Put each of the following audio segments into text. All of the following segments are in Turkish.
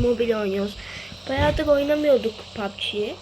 mobil oynuyoruz. Bayağıdır oynamıyorduk PUBG'yi.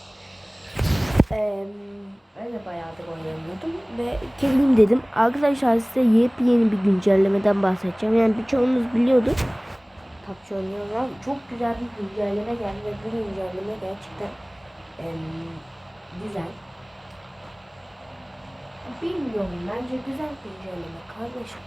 Ee, ben de bayağıdır oynamıyordum ve geleyim dedim. Arkadaşlar size yepyeni bir güncellemeden bahsedeceğim. Yani birçoğunuz biliyordu. PUBG oynuyorlar. Çok güzel bir güncelleme geldi ve bu güncelleme gerçekten em, güzel. Bilmiyorum bence güzel güncelleme kardeşim.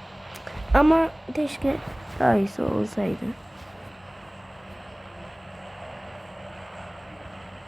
Ama keşke daha iyisi olsaydı.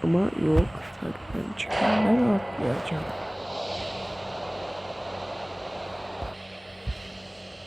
Ama yok. Takımdan çıkandan atlayacağım.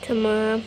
Tamam.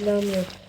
Silahım yok.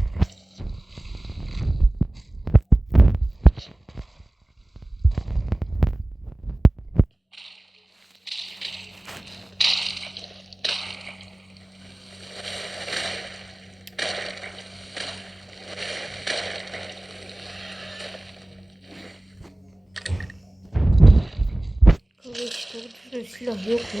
Kanka işte silah yok mu?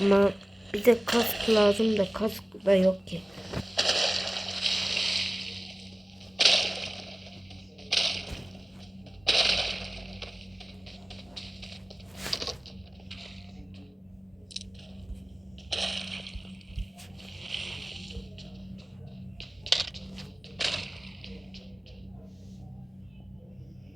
Ama bize kask lazım da kask da yok ki.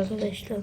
Arkadaşlar.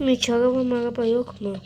Hiç araba araba yok mu?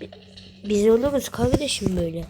Bi- Biz oluruz kardeşim böyle.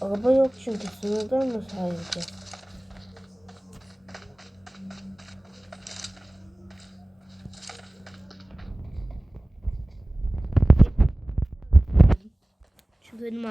Araba yok çünkü sınırdan mı sadece?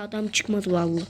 Adam çıkmadı vallahi.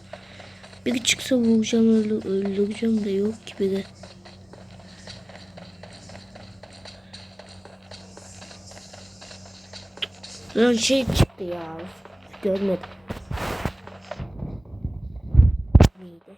Biri çıksa vuracağım öyle öldüreceğim de yok ki biri. Lan şey çıktı ya. Görmedim. Neydi?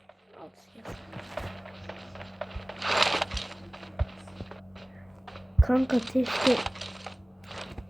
Kanka keşke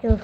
Yok.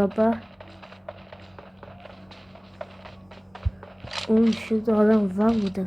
Araba. Oğlum şurada adam var mıdır?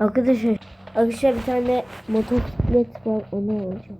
Arkadaşlar, arkadaşlar bir tane motosiklet var onu alacağım.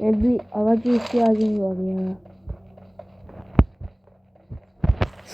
Yani bir araca ihtiyacım var ya.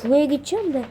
Şuraya gideceğim de.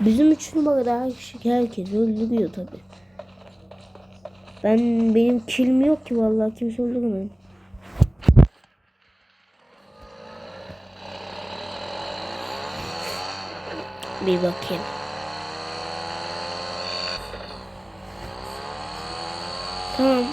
Bizim üç numarada kişi herkes öldürüyor tabi. Ben benim kilim yok ki vallahi kimse öldüremem. Bir bakayım. Tamam.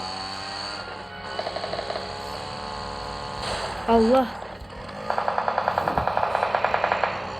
Allah.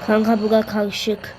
Kanka bura karışık.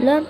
Lan.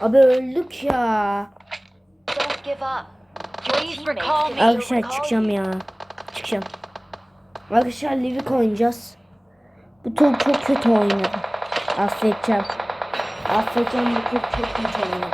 Abi öldük ya. Arkadaşlar çıkacağım ya. Çıkacağım. Arkadaşlar Livik oynayacağız. Bu tur çok kötü oynadım. Affedeceğim. Affedeceğim bu tur çok kötü oynadım.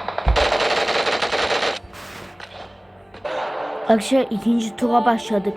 Arkadaşlar ikinci tura başladık.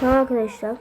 Tamam arkadaşlar.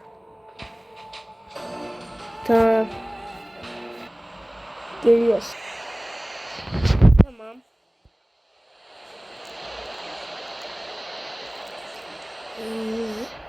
Tamam. Geliyoruz. Tamam. Hmm.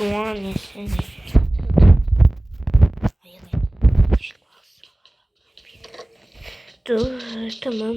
Başlayan seni. Dur tamam.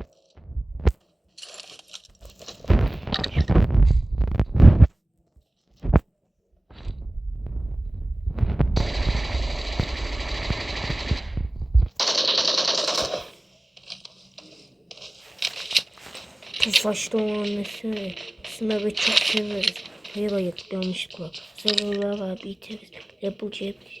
Tofaşta olmasını sınavı çok severiz. Hayır hayır yanlışlıkla. Zararlar var biteriz. Yapılacak. Hı?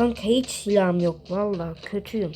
Kanka hiç silahım yok valla kötüyüm.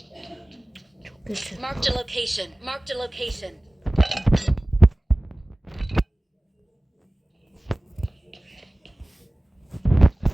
Çok kötü. Marked a location. Marked a location.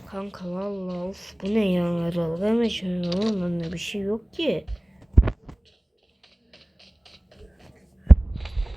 Kanka valla of bu ne ya aralarına şöyle oğlum bende bir şey yok ki.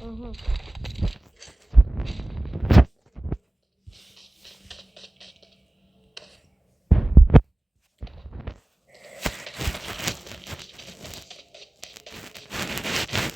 Aha.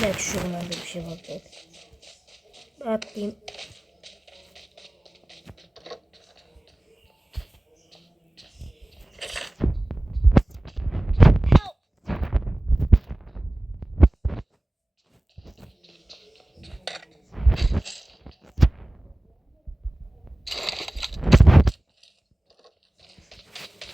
Bir dakika şuralarda bir şey. Bir atlayayım.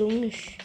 kırılmış.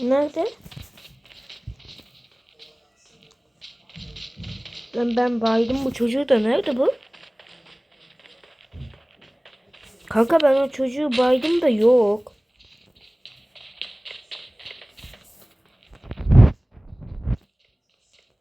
Nerede? Lan ben baydım bu çocuğu da nerede bu? Kanka ben o çocuğu baydım da yok.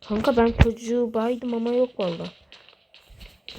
Kanka ben çocuğu baydım ama yok valla.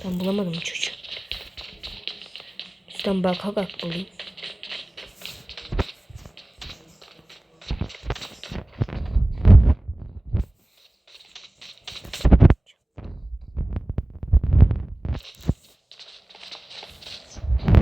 Ben bulamadım çocuğu. Üstten bakarak bulayım.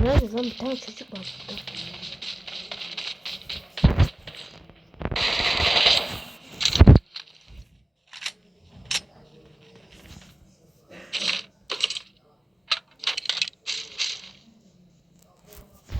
Nerede lan bir tane çocuk var burada.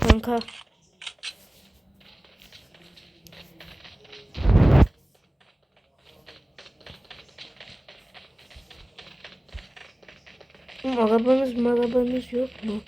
Kanka. Mı arabanız yok mu?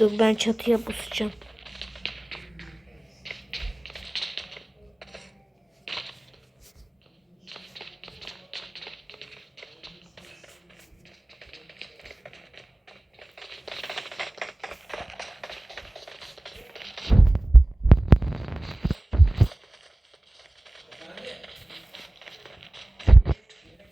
Dur ben çatıya pusacağım.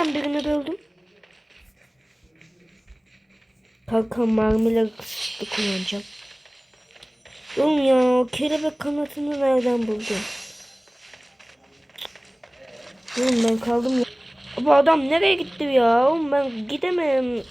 Ben birini böldüm. Kanka mermileri kısıtlı kullanacağım. Oğlum ya kelebek kanatını nereden buldun? Oğlum ben kaldım ya. Bu adam nereye gitti ya? Oğlum ben gidemem.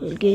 Bölge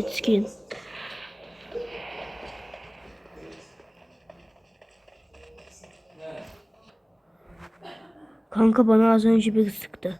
Kanka bana az önce biri sıktı.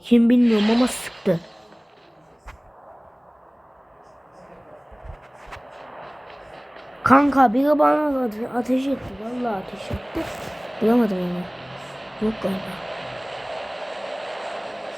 Kim bilmiyorum ama sıktı. Kanka biri bana ate- ateş etti. Vallahi ateş etti. Bulamadım onu. Yok galiba.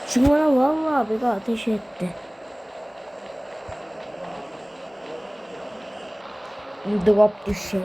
Çünkü bana vallahi biri ateş etti. Drop düşer.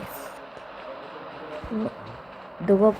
Düşer.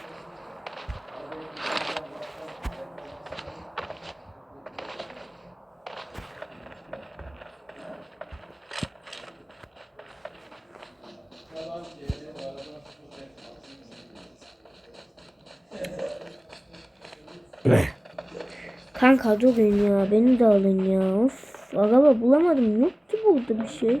Kanka durun ya beni de alın ya. Of araba bulamadım yok ki burada bir şey.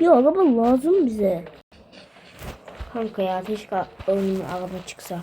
Bir araba lazım bize. Kanka ya keşke önüme araba çıksa.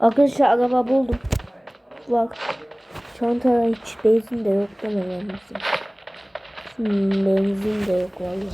Arkadaşlar araba buldum. Bak. Çantada hiç benzin de yok demem misin? Hmm, benzin de yok vallahi.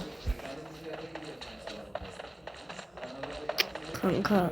Kanka.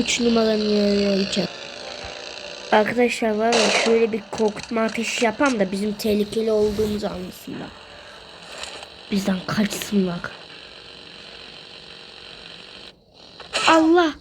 Üç numaranın yanına gideceğim. Arkadaşlar var ya şöyle bir korkutma ateşi yapam da bizim tehlikeli olduğumuzu anlasınlar. Bizden kaçsınlar. Allah.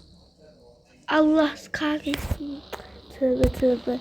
Allah kahretsin. Tövbe tövbe.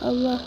Allah.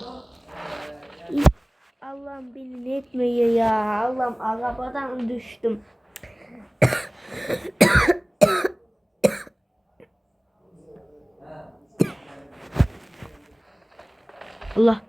Allah'ım beni ne etmiyor ya. Allah'ım arabadan düştüm. Allah.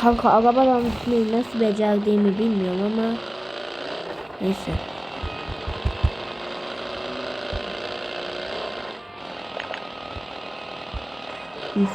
Kanka arabadan gitmeyi nasıl becerdiğimi bilmiyorum ama neyse. Üf.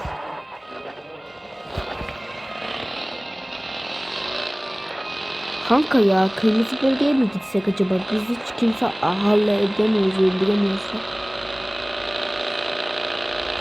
Kanka ya kırmızı bölgeye mi gitsek acaba? Biz hiç kimse halle edemiyoruz, öldüremiyorsa.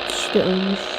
İşte ölmüş.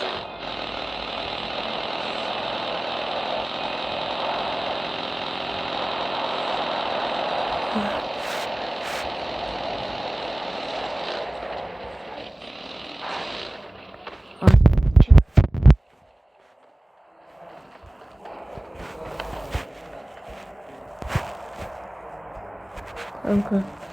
Kanka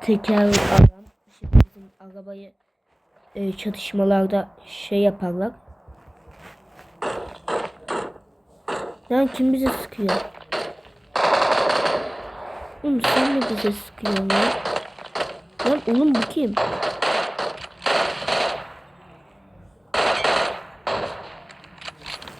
teker adam şimdi bizim arabayı e, çatışmalarda şey yaparlar. Lan kim bize sıkıyor? Oğlum sen mi bize sıkıyorsun lan? Lan oğlum bu kim?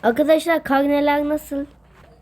Arkadaşlar karneler nasıl?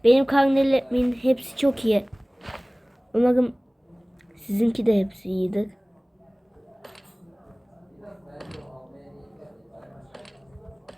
Benim karnelerimin hepsi çok iyi. Umarım sizinki de hepsi iyidir.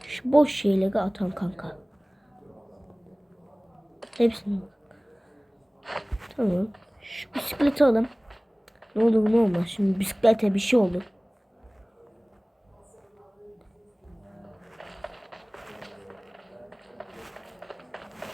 Şu boş şeyleri atan kanka. Hepsini. Tamam. Şu bisikleti alalım. Ne olur ne olmaz. Şimdi bisiklete bir şey olur.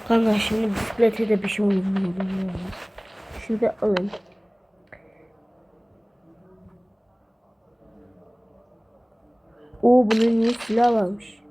Kanka şimdi bisiklete de bir şey olur ne olur ne olmaz. Şunu bir alayım. Oo bunun niye silah varmış?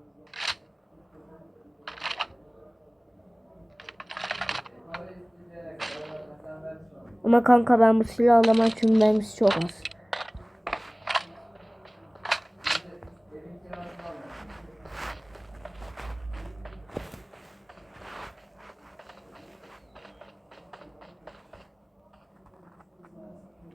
Ama kanka ben bu silahı alamam çünkü mermisi çok az.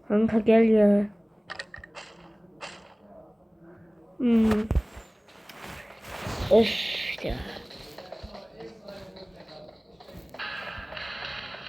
Kanka gel ya. Hmm. Of ya.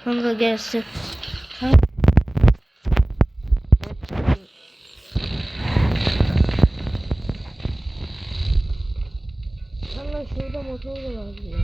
Kanka gelsin. Kanka. Kanka şurada motor da var ya.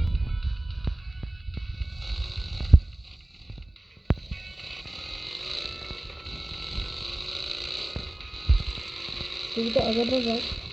Burada araba var.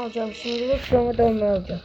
Alacağım şimdi sonra onu alacağım.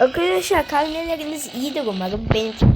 Arkadaşlar karneleriniz iyidir umarım. Benimki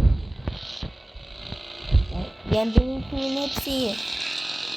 yani benimkinin hepsi iyi.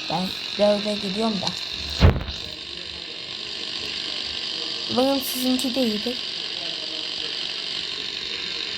Ben dörde gidiyorum da. Umarım sizinki de iyidir.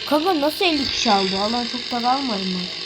Kanka nasıl 50 kişi aldı? Allah çok para almadım ben.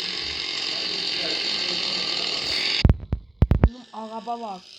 Benim araba var.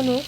Lan o?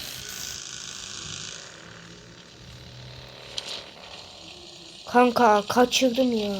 Kanka kaçırdım ya.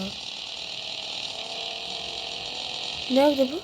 Nerede bu?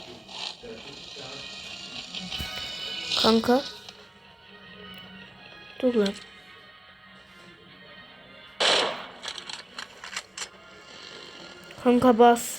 Kanka. Dur lan. Kanka bas.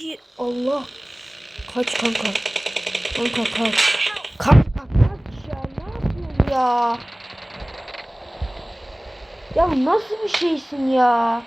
İyi. Allah. Kaç kanka. Kanka kaç. Kanka kaç ya. Ne yapıyorsun ya? Ya nasıl bir şeysin ya?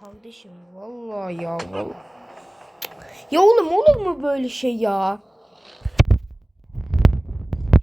Kardeşim vallahi ya vallahi. Ya oğlum olur mu böyle şey ya?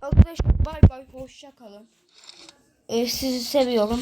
Arkadaşlar bay bay hoşça kalın. Ee, sizi seviyorum.